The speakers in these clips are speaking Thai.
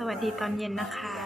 สวัสดีตอนเย็นนะคะ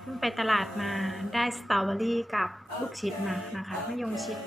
เพิ่งไปตลาดมาได้สตรอเบอรี่กับลูกชิดมานะคะมะยงชิด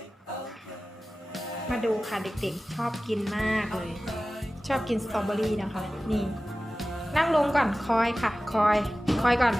มาดูค่ะเด็กๆ ชอบกินมากเลย ชอบกินสตรอเบอรี่นะคะ นี่ นั่งลงก่อนคอยค่ะ คอย คอยก่อน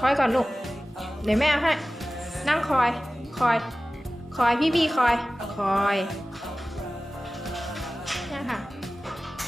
คอยก่อนลูก เดี๋ยวแม่เอาให้ นั่งคอย คอย คอยพี่บีคอย คอยเนี่ยค่ะ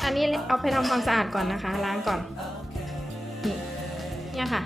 อันนี้เอาไปทำความสะอาดก่อนนะคะ ล้างก่อน นี่เนี่ยค่ะ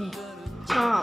นี่ ชอบ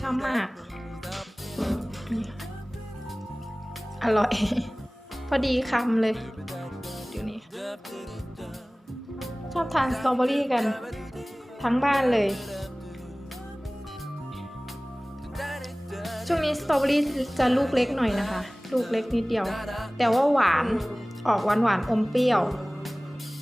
ชอบมาก นี่อร่อย พอดีคำเลยดี๋ยวนี้ชอบทานสตรอเบอรี่กัน ทั้งบ้านเลย ช่วงนี้สตรอเบอรี่จะลูกเล็กหน่อยนะคะ ลูกเล็กนิดเดียว แต่ว่าหวานออกหวานหวานอมเปรี้ยว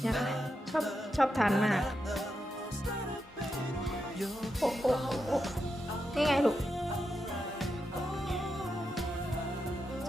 เนี่ยค่ะ อบ ชอบทานมาก โอ้โอ้โอ้โอ้นี่ไงลูก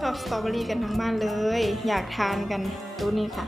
ชอบสตรอเบอรี่กันทั้งบ้านเลย อยากทานกันดูนี่ค่ะ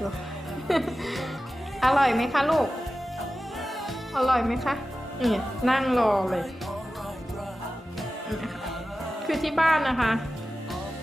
ดูอร่อยไหมคะลูก อร่อยไหมคะนี่นั่งรอเลย คือที่บ้านนะคะ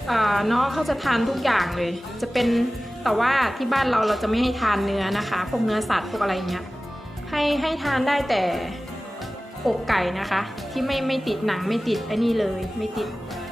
อ่าน้องเขาจะทานทุกอย่างเลย จะเป็น แต่ว่าที่บ้านเราเราจะไม่ให้ทานเนื้อนะคะ พวกเนื้อสัตว์พวกอะไรเงี้ยให้ให้ทานได้แต่อกไก่นะคะ ที่ไม่ไม่ติดหนังไม่ติดไอ้นี่เลย ไม่ติด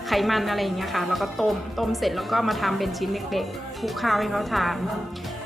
ไขมันอะไรอย่างเงี้ยค่ะ แล้วก็ต้มต้มเสร็จแล้วก็มาทำเป็นชิ้นเล็กๆคลุกข้าวให้เขาทาน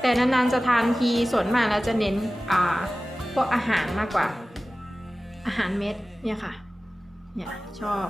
แต่นานๆจะทานทีส่วนมากแล้วจะเน้นอ่าพวกอาหารมากกว่า อาหารเม็ดเนี่ยค่ะเนี่ยชอบ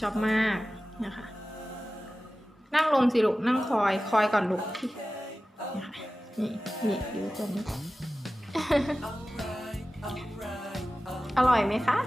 ชอบมากเนี่ยค่ะ นั่งลงสิลูกนั่งคอยคอยก่อนลูกนี่นี่นี่ดูตัวนี้ อร่อยไหมคะ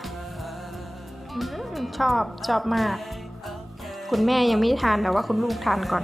ชอบชอบมาก คุณแม่ยังไม่ทานแต่ว่าคุณลูกทานก่อน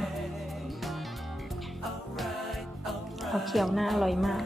เอาเคี่ยวหน้าอร่อยมาก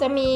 จะมี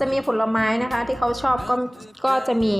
จะมีผลไม้นะคะที่เขาชอบก็ก็จะมี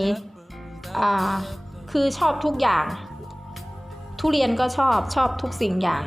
คือชอบทุกอย่าง ทุเรียนก็ชอบชอบทุกสิ่งอย่าง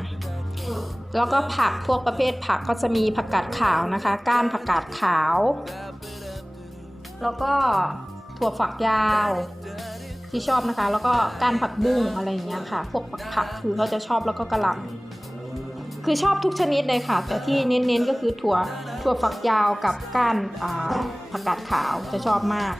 แล้วก็ผักพวกประเภทผักก็จะมีผักกาดขาวนะคะ ก้านผักกาดขาว แล้วก็ถั่วฝักยาวที่ชอบนะคะ แล้วก็ก้านผักบุ้งอะไรอย่างเงี้ยค่ะ พวกผักผักคือเขาจะชอบแล้วก็กระหล่ำ คือชอบทุกชนิดเลยค่ะ แต่ที่เน้นๆก็คือถั่วถั่วฝักยาวกับก้านผักกาดขาวจะชอบมาก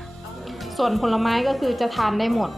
ส่วนผลไม้ก็คือจะทานได้หมด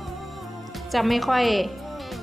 จะไม่ค่อย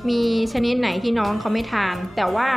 มีชนิดไหนที่น้องเขาไม่ทาน แต่ว่า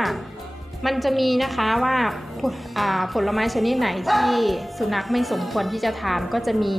มันจะมีนะคะว่าผลอ่าผลไม้ชนิดไหนที่สุนัขไม่สมควรที่จะทานก็จะมี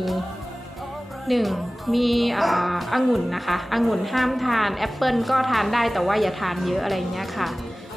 หนึ่งมีอ่าองุ่นนะคะองุ่นห้ามทานแอปเปิลก็ทานได้แต่ว่าอย่าทานเยอะอะไรเงี้ยค่ะ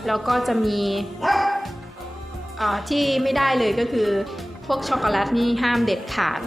แล้วก็จะมีที่ไม่ได้เลยก็คือพวกช็อกโกแลตนี่ห้ามเด็ดขาด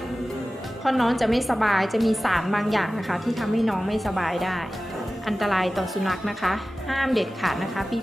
เพราะน้องจะไม่สบายจะมีสารบางอย่างนะคะ ที่ทำให้น้องไม่สบายได้ อันตรายต่อสุนัขนะคะ ห้ามเด็ดขาดนะคะพี่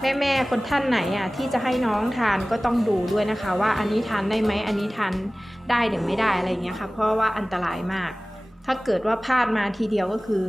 แม่แม่คนท่านไหนอะที่จะให้น้องทานก็ต้องดูด้วยนะคะ ว่าอันนี้ทานได้ไหมอันนี้ทานได้หรือไม่ได้อะไรเงี้ยค่ะ เพราะว่าอันตรายมาก ถ้าเกิดว่าพลาดมาทีเดียวก็คือ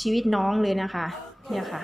ชีวิตน้องเลยนะคะเนี่ยค่ะ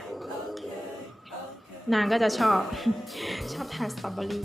นางก็จะชอบ ชอบทานสตรอเบอรี่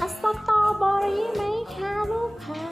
อะสตรอเบอรี่ไหมคะลูกค้า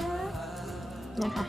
นะคะ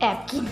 แอบกิน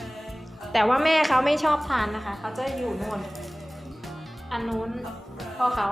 แต่ว่าแม่เขาไม่ชอบทานนะคะ เขาจะอยู่โน่นอันนู้นพ่อเขา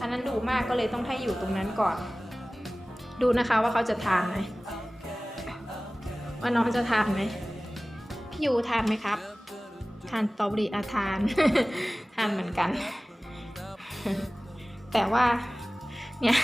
อันนั้นดุมากก็เลยต้องให้อยู่ตรงนั้นก่อน ดูนะคะว่าเขาจะทานไหมว่าน้องจะทานไหมพี่ยูทานไหมครับ ทานสตรอเบอรี่อะทาน ทานเหมือนกัน แต่ว่าเนี่ย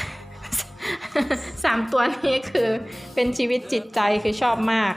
สามตัวนี้คือเป็นชีวิตจิตใจคือชอบมาก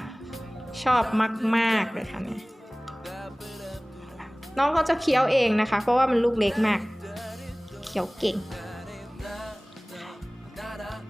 ชอบมาก ๆ เลยค่ะเนี่ยน้องเขาจะเคี้ยวเองนะคะ เพราะว่ามันลูกเล็กมาก เคี้ยวเก่ง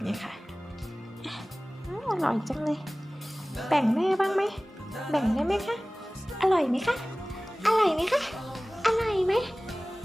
นี่ค่ะอร่อยจังเลย แบ่งแม่บ้างไหม แบ่งได้ไหมคะ อร่อยไหมคะ อร่อยไหมคะ อร่อยไหม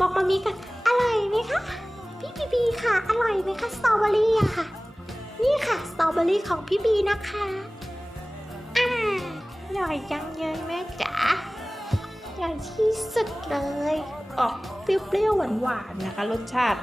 บอกมามีกัน ร่อยไหมคะ พี่บีบีค่ะ อร่อยไหมคะสตรอเบอรี่อะค่ะ นี่ค่ะสตรอเบอรี่ของพี่บีนะคะอ่าอร่อยจังเลยแม่จ๋าที่สุดเลย ออกเปรี้ยวๆหวานๆนะคะ รสชาติ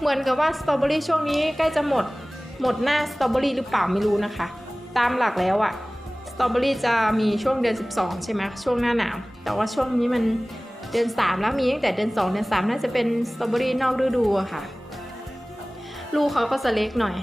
เหมือนกับว่าสตรอเบอรี่ช่วงนี้ใกล้จะหมด หมดหน้าสตรอเบอรี่หรือเปล่าไม่รู้นะคะ ตามหลักแล้วอะสตรอเบอรี่จะมีช่วงเดือน 12 ใช่ไหมช่วงหน้าหนาว แต่ว่าช่วงนี้มัน เดือน 3 แล้วมีตั้งแต่เดือน 2 เดือน 3 น่าจะเป็นสตรอเบอรี่นอกฤดูอะค่ะ ลูกเขาก็จะเล็กหน่อย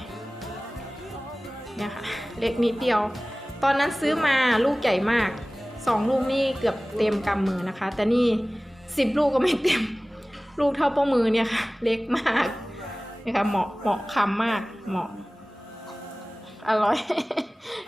เนี่ยค่ะ เล็กนิดเดียว ตอนนั้นซื้อมาลูกใหญ่มากสองลูกนี่เกือบเต็มกำมือนะคะ แต่นี่สิบลูกก็ไม่เต็ม ลูกเท่าป้ามือเนี่ยค่ะ เล็กมากนะคะเหมาะเหมาะคำมากเหมาะ อร่อย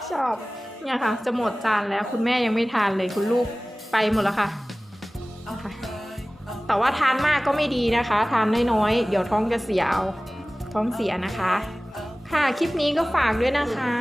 ชอบเนี่ยค่ะ จะหมดจานแล้วคุณแม่ยังไม่ทานเลยคุณลูกไปหมดแล้วค่ะ แต่ว่าทานมากก็ไม่ดีนะคะ ทานน้อยๆ เดี๋ยวท้องจะเสียเอา ท้องเสียนะคะ ค่ะ คลิปนี้ก็ฝากด้วยนะคะ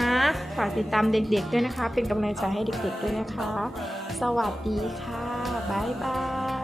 ฝากติดตามเด็กๆด้วยนะคะ เป็นกำลังใจให้เด็กๆด้วยนะคะ สวัสดีค่ะ บ๊ายบาย